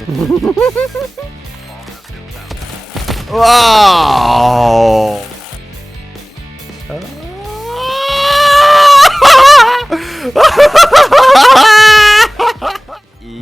І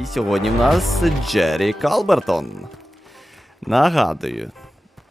сьогодні в нас Джері Калбертон. Нагадую,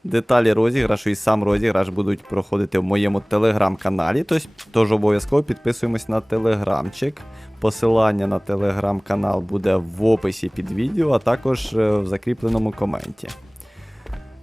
деталі розіграшу і сам розіграш будуть проходити в моєму телеграм-каналі. Тож обов'язково підписуємось на телеграмчик. Посилання на телеграм-канал буде в описі під відео, а також е, в закріпленому коменті.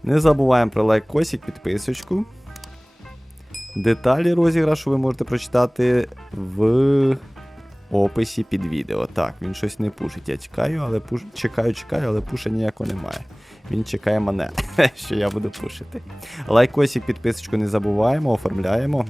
Не забуваємо про лайк, косик, підписочку. Деталі розіграшу ви можете прочитати в описі під відео. Так, він щось не пушить. Я чекаю, але пуш... чекаю, чекаю, але пуша ніякого немає. Він чекає мене, що я буду пушити. Лайкосик, підписочку не забуваємо, оформляємо.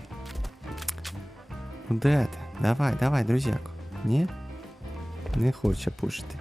Ну, Де ти? Давай, давай, друзяко. Ні? Не хоче пушити.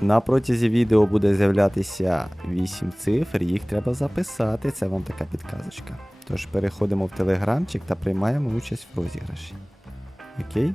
На протязі відео буде з'являтися 8 цифр, їх треба записати. Це вам така підказочка. Тож переходимо в телеграмчик та приймаємо участь в розіграші. Окей?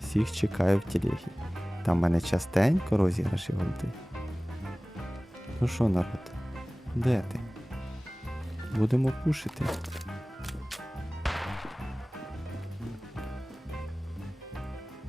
Всіх чекаю в телегі. Там в мене частенько розіграші гольти. Ну що, народ? Де ти? Будемо пушити.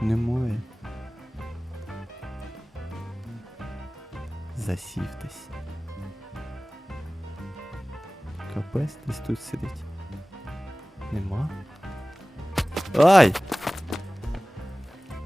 Немає. Засівтесь. Капець десь тут сидить. Нема. Ай!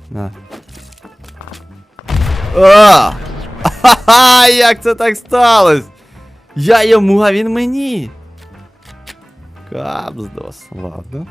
На. А! Ха-ха! Як це так сталося? Я йому, а він мені. Капздос. Ладно.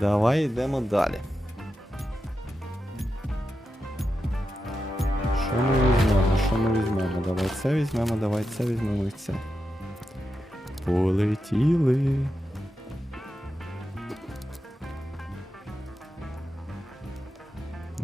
Давай йдемо далі. Що ми візьмемо? Що ми візьмемо? Давай це візьмемо, давай це візьмемо і це. Полетіли.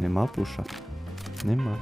Нема пуша? Нема.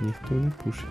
Ніхто не пушить.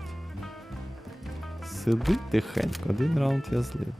Сиди тихенько, один раунд я злив.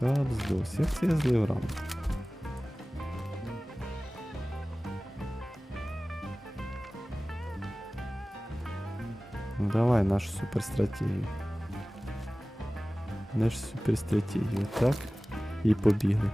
Капздос, як це я злив раунд? Ну давай нашу суперстратегію. Нашу суперстратегію, так? І побігли.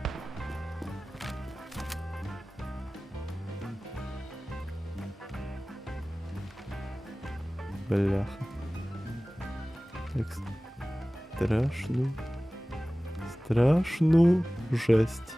Бляха. Як страшно. Страшно. Жесть.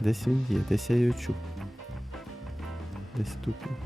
Десь він є, десь я його чув. Десь тут. він.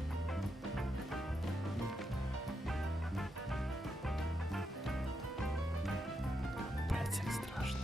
Блять, як страшно.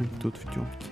Він Тут в тёмке.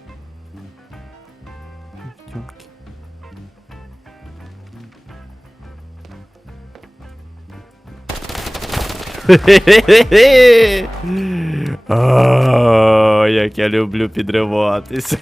О, як я люблю підриватись.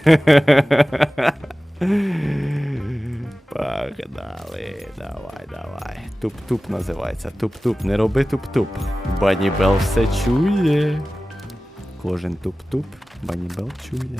Погнали, давай, давай. Туп-туп називається. Туп-туп, не роби туп-туп. Банібел все чує. Кожен туп-туп, Банібел чує.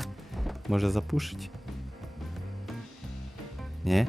Може запушить? Ні?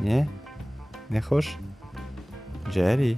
Ні? Не хош? Джері.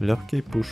Легкий пуш.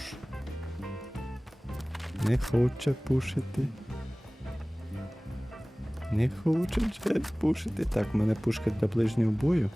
Не хоче пушити. Не хоче Джері пушити. Так, в мене пушка для ближнього бою.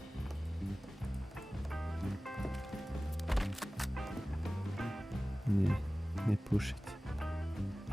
Ні, не пушить.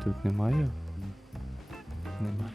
Тут немає? Немає.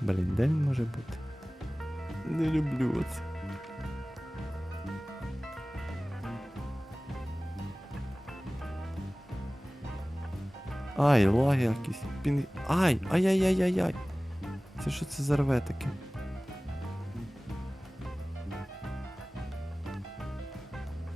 Блін, де він може бути? Не люблю оце. Ай, лаги якісь. Пін... Ай! Ай-яй-яй-яй-яй! Це що це за рве таке?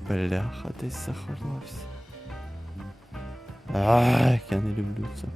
Бляха, десь заховався. Ай, я не люблю це.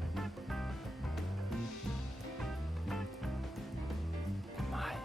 Немає.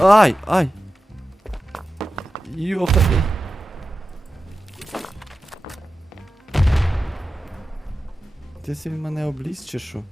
Ай, ай! Йохати. Десь він мене обліз чи що?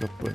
Капець.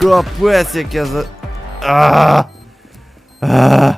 Капець, як я за. А! А!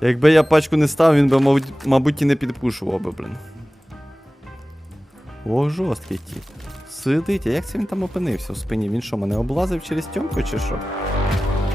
Якби я пачку не став, він би, мабуть, мабуть, і не підпушував би, блин. О, жорсткий тіп. Сидить, а як це він там опинився в спині? Він що, мене облазив через тьомку чи що?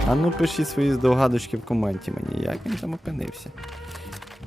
А ну пишіть свої здогадочки в коменті мені, як він там опинився.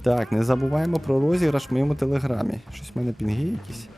Так, не забуваємо про розіграш в моєму телеграмі. Щось в мене пінги якісь.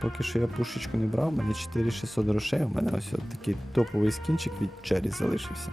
Поки що я пушечку не брав, у мене 4600 грошей, у мене ось от такий топовий скінчик від Черрі залишився.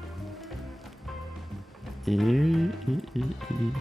І, і, і, і.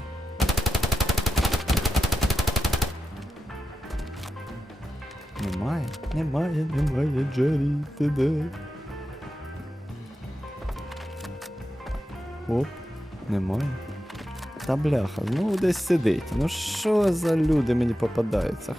Немає, немає, немає, Джері, ти де? Оп, немає. Та бляха, знову десь сидить. Ну що за люди мені попадаються?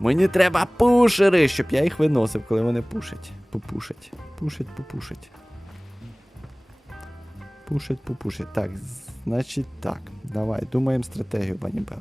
Мені треба пушери, щоб я їх виносив, коли вони пушать. Попушать. Пушать, попушать. Пушать, попушать. Так, значить так. Давай, думаємо стратегію, Банібел.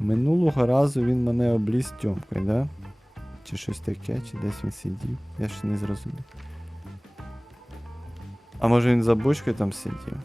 Минулого разу він мене обліз тьомкою, да? Чи щось таке, чи десь він сидів. Я ще не зрозумів. А може він за бочкою там сидів?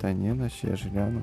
Та ні, наче я ж гляну.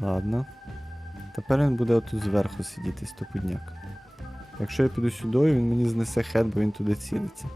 Ладно. Тепер він буде отут зверху сидіти, стопудняк. Якщо я піду сюди, він мені знесе хед, бо він туди цілиться.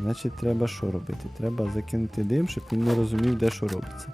Значить, треба що робити? Треба закинути дим, щоб він не розумів, де що робиться.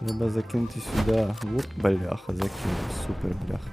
Треба закинути сюди. Оп, бляха, закинув. Супер бляха.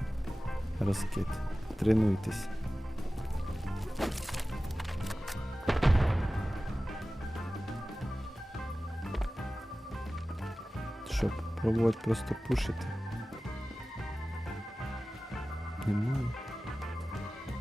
Розкид. Тренуйтесь. Щоб пробувати просто пушити. Немає.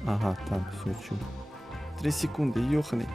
Ага, там, все чув. Три секунди, йоханий.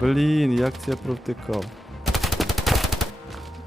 Блін, як це я провтикав.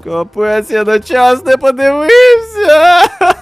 Капець, я на час не подивився.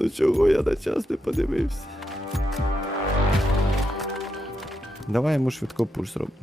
Ну чого я на час не подивився? Давай йому швидко пуш зробимо.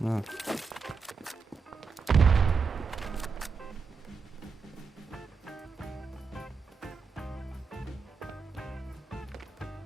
А.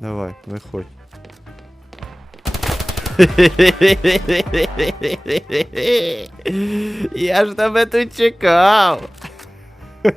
Давай, виходь. Я ж тебе тут чекав.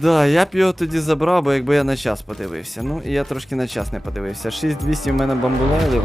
Да, я б його тоді забрав, бо якби я на час подивився. Ну, і я трошки на час не подивився. 6200 в мене бамбулайлів.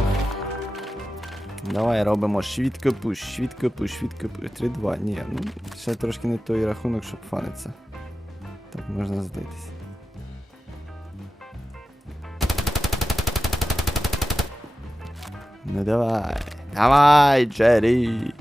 Давай робимо швидко пуш, швидко пуш, швидко пуш. 3-2. Ні, ну ще трошки не той рахунок, щоб фаниться. Так, можна здатись. Ну давай. Давай, Джері.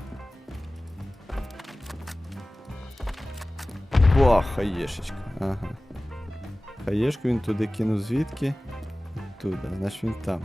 О, хаєшечка. Ага. Хаєшку він туди кинув звідки? Оттуда, значить він там.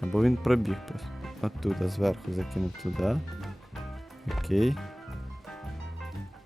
Або він пробіг просто. Оттуда, зверху закинув туди. Окей.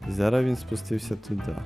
Зараз він спустився туди.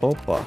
Опа.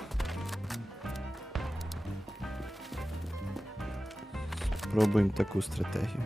Спробуємо таку стратегію.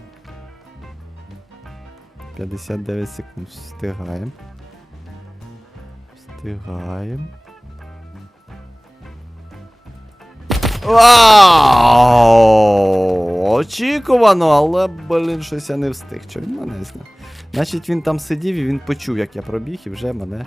59 секунд. Встигаємо. Встигаємо. Вау! Очікувано, але, блін, щось я не встиг. Що він мене зняв? Значить, він там сидів і він почув, як я пробіг, і вже мене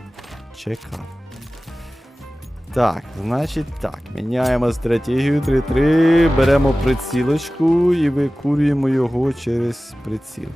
чекав. Так, значить так, міняємо стратегію 3-3, беремо прицілочку і викурюємо його через приціл.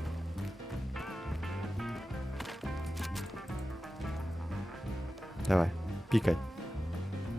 Давай, пікай.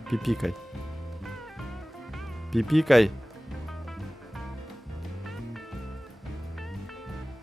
Піпікай. Піпікай.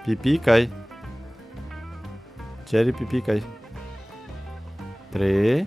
Піпікай. Черрі піпікай. Три,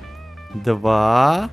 два,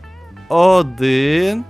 Один.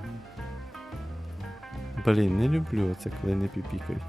Блін, не люблю це, коли не піпікають.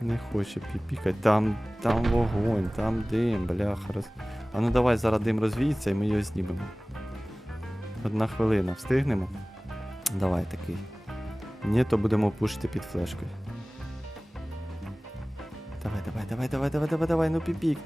Не хоче піпікати. Там, там вогонь, там дим, бляха. Роз... А ну давай зараз дим розвіється і ми його знімемо. Одна хвилина, встигнемо? Давай такий. Ні, то будемо пушити під флешкою. Давай, давай, давай, давай, давай, давай, давай, ну піпік.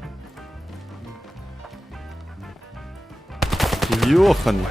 Йоханий.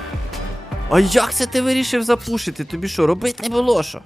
А як це ти вирішив запушити? Тобі що, робити не було що?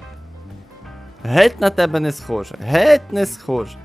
Геть на тебе не схоже. Геть не схоже.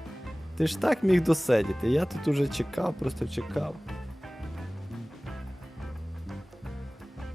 Ти ж так міг досидіти. Я тут уже чекав, просто чекав.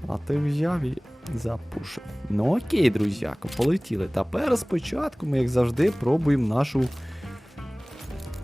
А ти взяв і запушив. Ну окей, друзяко, полетіли. Тепер спочатку ми, як завжди, пробуємо нашу.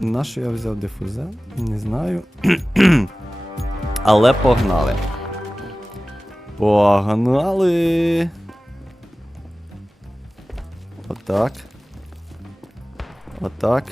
Нашу я взяв дифузе? Не знаю. Але погнали. Погнали. Отак. Отак.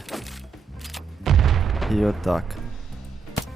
І отак.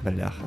Бляха.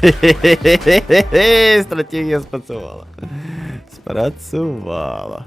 Хе-хе-хе-хе-хе, Стратегія спрацювала. Спрацювала.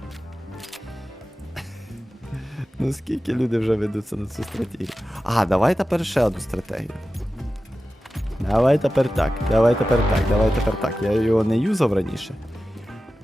Ну скільки люди вже ведуться на цю стратегію? А, давай тепер ще одну стратегію. Давай тепер так, давай тепер так, давай тепер так. Я його не юзав раніше.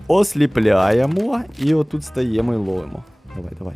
Осліпляємо і отут стаємо і ловимо. Давай, давай.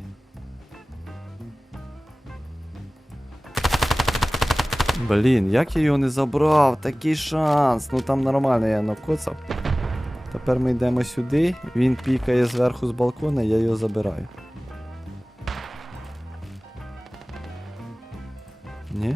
Блін, як я його не забрав? Такий шанс. Ну там нормально я накоцав. Тепер ми йдемо сюди, він пікає зверху з балкона, я його забираю. Ні?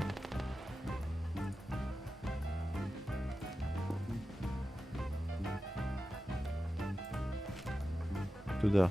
Туди.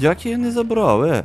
Як я його не забрав, е?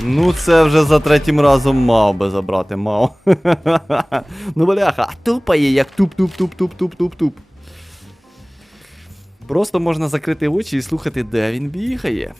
Ну, це вже за третім разом мав би забрати, мав. ну, бляха, тупає, як туп-туп-туп-туп-туп-туп-туп. Просто можна закрити очі і слухати, де він бігає.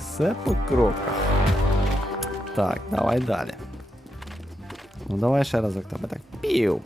Все по кроках. Так, давай далі. Ну давай ще разок тебе так. Пів.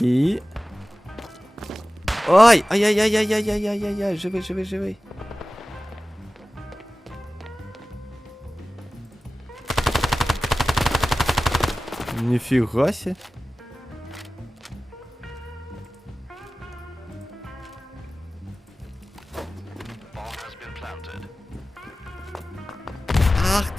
І. Ай! Ай-яй-яй-яй-яй-яй-яй-яй, живий, живий, живий. Ніфіга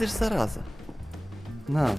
Ах ти ж зараза. На.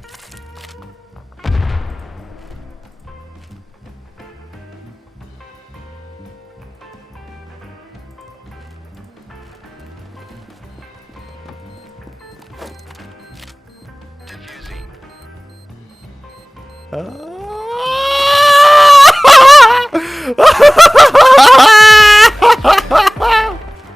Diffusing.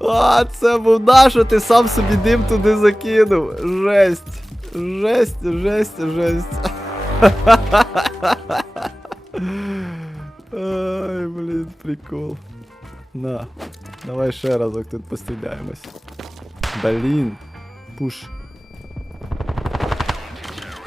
А, це був нащо ти сам собі дим туди закинув. Жесть. Жесть, жесть, жесть. Ай, блін, прикол. На. Давай ще разок тут постріляємось. Блін. Пуш.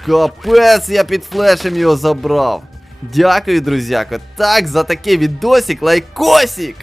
Капець, я під флешем його забрав. Дякую, друзяко. Так, за такий відосик, лайкосик.